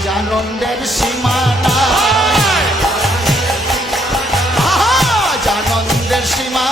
আজ আনন্দের সীমা নাই আজ আনন্দের সীমা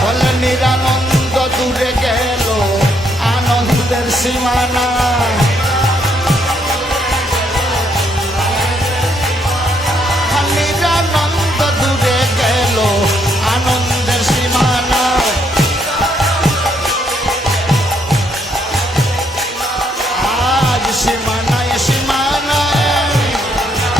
বলে নিরানন্দ দূরে গেল আনন্দের সীমানা।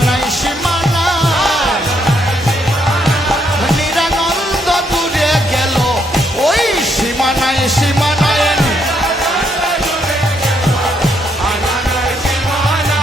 নাই নিরানন্দ ওই সীমানায় সীমানায়।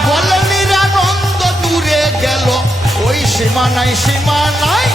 বলে নিরানন্দ দূরে গেল। ওই সীমানায় সীমানায়।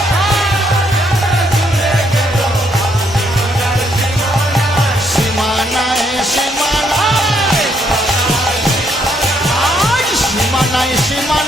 Shimano.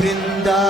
বৃন্দা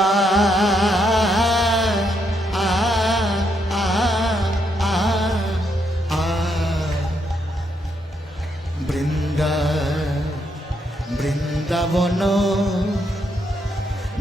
বৃন্দা বৃন্দাবন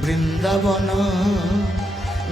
বৃন্দাবন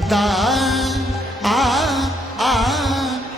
দা আ আ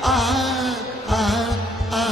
আ আ আ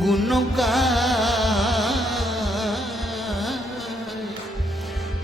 গুণকা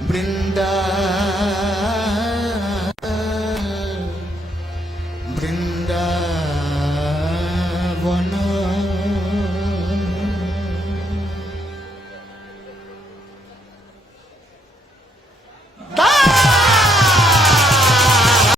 বৃন্দা